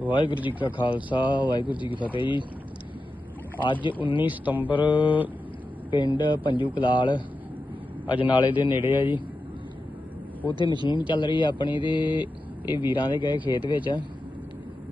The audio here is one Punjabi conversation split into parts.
ਵਾਹਿਗੁਰੂ ਜੀ ਕਾ ਖਾਲਸਾ, ਵਾਹਿਗੁਰੂ ਜੀ ਕੀ ਫਤਿਹ ਜੀ। ਅੱਜ 19 ਸਤੰਬਰ ਪਿੰਡ ਪੰਜੂ ਕਲਾਲ, ਅਜਨਾਲੇ ਦੇ ਨੇੜੇ ਆ ਜੀ। ਉੱਥੇ ਮਸ਼ੀਨ ਚੱਲ ਰਹੀ ਆ ਆਪਣੀ ਤੇ ਇਹ ਵੀਰਾਂ ਦੇ ਗਏ ਖੇਤ ਵਿੱਚ।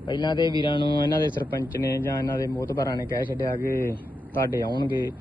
ਪਹਿਲਾਂ ਤੇ ਵੀਰਾਂ ਨੂੰ ਇਹਨਾਂ ਦੇ ਸਰਪੰਚ ਨੇ ਜਾਂ ਇਹਨਾਂ ਦੇ ਮੋਤਬਰਾਂ ਨੇ ਕਹਿ ਛੱਡਿਆ ਕਿ ਤੁਹਾਡੇ ਆਉਣਗੇ,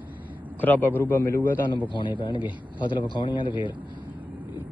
ਖਰਾਬਾ ਗਰੂਬਾ ਮਿਲੂਗਾ, ਤੁਹਾਨੂੰ ਵਿਖਾਉਣੇ ਪੈਣਗੇ, ਫਸਲ ਵਿਖਾਉਣੀਆਂ ਤੇ ਫੇਰ।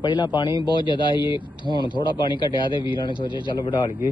ਪਹਿਲਾਂ ਪਾਣੀ ਬਹੁਤ ਜ਼ਿਆਦਾ ਸੀ, ਹੁਣ ਥੋੜਾ ਪਾਣੀ ਘਟਿਆ ਤੇ ਵੀਰਾਂ ਨੇ ਸੋਚਿਆ ਚੱਲ ਵਢਾ ਲਈਏ।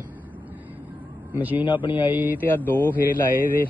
ਮਸ਼ੀਨ ਆਪਣੀ ਆਈ ਤੇ ਆ ਦੋ ਫੇਰੇ ਲਾਏ ਦੇ।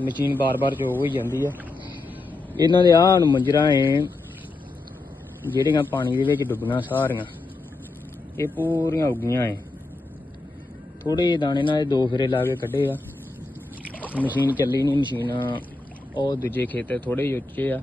ਮਸ਼ੀਨ ਬਾਰ-ਬਾਰ ਚੋਕ ਹੋਈ ਜਾਂਦੀ ਆ। ਇਹਨਾਂ ਦੇ ਆਹ ਹੁਣ ਮੰਜਰਾਂ ਏ, ਜਿਹੜੀਆਂ ਪਾਣੀ ਦੇ ਵਿੱਚ ਡੁੱਬੀਆਂ ਸਾਰੀਆਂ। ਇਹ ਪੂਰੀਆਂ ਉੱਗੀਆਂ ਏ। ਥੋੜੇ ਦਾਣੇ ਨਾਲ ਇਹ ਦੋ ਫੇਰੇ ਲਾ ਕੇ ਕੱਢੇ ਆ। ਮਸ਼ੀਨ ਚੱਲੀ ਨਹੀਂ, ਮਸ਼ੀਨ ਉਹ ਦੂਜੇ ਖੇਤ ਥੋੜੇ ਜਿਹੇ ਉੱਚੇ ਆ।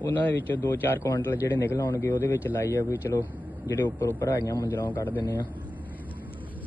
ਉਹਨਾਂ ਦੇ ਵਿੱਚੋਂ 2-4 ਕੁਇੰਟਲ ਜਿਹੜੇ ਨਿਕਲ ਆਉਣਗੇ, ਉਹਦੇ ਵਿੱਚ ਲਾਈ ਆ ਵੀ ਚਲੋ, ਜਿਹੜੇ ਉੱਪਰ ਉੱਪਰ ਆਈਆਂ ਮੰਜਰਾਂ, ਉਹ ਕੱਢ ਦਿੰਨੇ ਆ।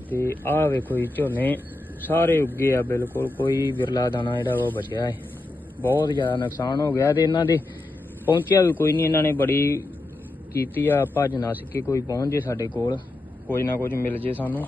ਤੇ ਆਹ ਵੇਖੋ ਜੀ ਝੋਨੇ, ਸਾਰੇ ਉੱਗੇ ਆ ਬਿਲਕੁਲ, ਕੋਈ ਵਿਰਲਾ ਦਾਣਾ ਜਿਹੜਾ ਉਹ ਬਚਿਆ ਹੈ। ਬਹੁਤ ਜ਼ਿਆਦਾ ਨੁਕਸਾਨ ਹੋ ਗਿਆ ਤੇ ਇਹਨਾਂ ਦੇ ਪਹੁੰਚਿਆ ਵੀ ਕੋਈ ਨਹੀਂ, ਇਹਨਾਂ ਨੇ ਬੜੀ ਕੀਤੀ ਆ ਭੱਜ ਨਾ ਕੇ ਕੋਈ ਪਹੁੰਚ ਜੇ ਸਾਡੇ ਕੋਲ ਕੁਝ ਨਾ ਕੁਝ ਮਿਲ ਜੇ ਸਾਨੂੰ।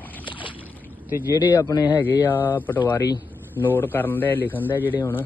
ਤੇ ਜਿਹੜੇ ਆਪਣੇ ਹੈਗੇ ਆ ਪਟਵਾਰੀ ਨੋਟ ਕਰਨ ਦੇ, ਲਿਖਣ ਦੇ ਜਿਹੜੇ ਹੁਣ,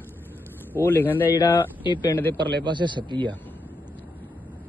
ਉਹ ਲਿਖਣ ਦਾ ਜਿਹੜਾ ਇਹ ਪਿੰਡ ਦੇ ਪਰਲੇ ਪਾਸੇ ਸੱਕੀ ਆ।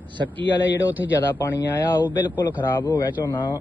ਸੱਕੀ ਵਾਲੇ ਜਿਹੜਾ ਉੱਥੇ ਜ਼ਿਆਦਾ ਪਾਣੀ ਆਇਆ, ਉਹ ਬਿਲਕੁਲ ਖਰਾਬ ਹੋ ਗਿਆ ਝੋਨਾ।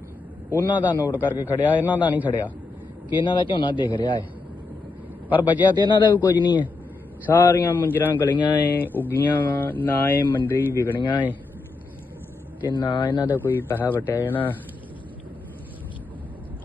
ਉਹਨਾਂ ਦਾ ਨੋਟ ਕਰਕੇ ਖੜਿਆ, ਇਹਨਾਂ ਦਾ ਨਹੀਂ ਖੜਿਆ, ਕਿ ਇਹਨਾਂ ਦਾ ਝੋਨਾ ਦਿਖ ਰਿਹਾ ਹੈ। ਪਰ ਬਚਿਆ ਤੇ ਇਹਨਾਂ ਦਾ ਵੀ ਕੁਝ ਨਹੀਂ ਹੈ। ਸਾਰੀਆਂ ਮੁੰਜਰਾਂ ਗਲੀਆਂ ਏ, ਉੱਗੀਆਂ ਵਾ, ਨਾ ਇਹ ਮੰਦਰੀ ਵਿਗੜੀਆਂ ਏ, ਤੇ ਨਾ ਇਹਨਾਂ ਦਾ ਕੋਈ ਪੈਸਾ ਵਟਿਆ ਜਾਣਾ।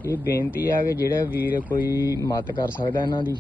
ਇਹ ਬੇਨਤੀ ਆ ਕਿ ਜਿਹੜਾ ਵੀਰ ਕੋਈ ਮਦਦ ਕਰ ਸਕਦਾ ਇਹਨਾਂ ਦੀ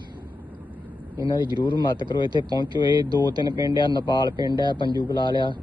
ਇਹਨਾਂ ਦੀ ਜਰੂਰ ਮਦਦ ਕਰੋ। ਇੱਥੇ ਪਹੁੰਚੋ, ਇਹ ਦੋ ਤਿੰਨ ਪਿੰਡ ਆ, ਨੇਪਾਲ ਪਿੰਡ ਆ, ਪੰਜੂ ਕਲਾ ਲਿਆ।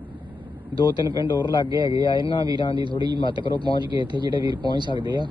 ਦੋ ਤਿੰਨ ਪਿੰਡ ਹੋਰ ਲਾਗੇ ਹੈਗੇ ਆ, ਇਹਨਾਂ ਵੀਰਾਂ ਦੀ ਥੋੜੀ ਜਿਹੀ ਮਦਦ ਕਰੋ, ਪਹੁੰਚ ਕੇ ਇੱਥੇ ਜਿਹੜੇ ਵੀਰ ਪਹੁੰਚ ਸਕਦੇ ਆ।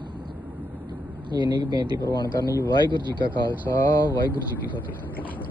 ਇਹ ਨਹੀਂ ਕਿ ਬੇਨਤੀ ਪ੍ਰਵਾਨ ਕਰਨੀ ਜੀ, ਵਾਹਿਗੁਰੂ ਜੀ ਕਾ ਖਾਲਸਾ, ਵਾਹਿਗੁਰੂ ਜੀ ਕੀ ਫਤਿਹ।